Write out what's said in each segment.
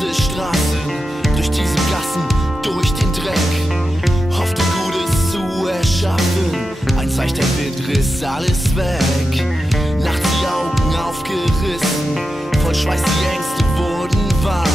diese Straßen, durch diese Gassen, durch den Dreck. Hoffte Gutes zu erschaffen, ein Zeichen Wind riss alles weg. Nachts die Augen aufgerissen, voll Schweiß die Ängste wurden wahr.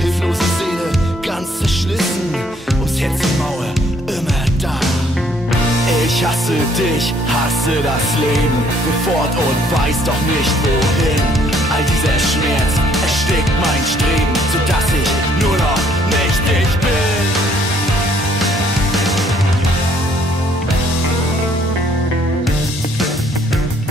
Hilflose Seele, ganz zerschlissen, ums Herz die Mauer, immer da. Ich hasse dich, hasse das Leben, sofort und weiß doch nicht wohin.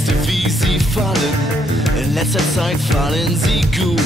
Feste, wie sie fallen. In letzter Zeit fallen sie gut.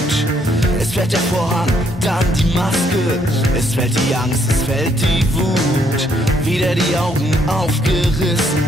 Es fällt der Vorhang, dann die Maske. Es fällt die Angst, es fällt die Wut. Wieder die Augen aufgerissen.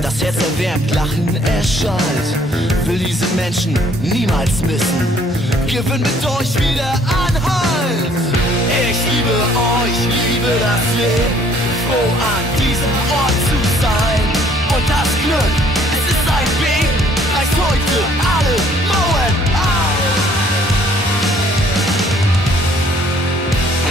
Das Herz erwärmt, Lachen erschallt. Will diese Menschen niemals missen. Gewinn mit euch wieder Anhalt. Ich liebe euch, liebe das Leben. Froh an diesem Ort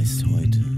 heißt heute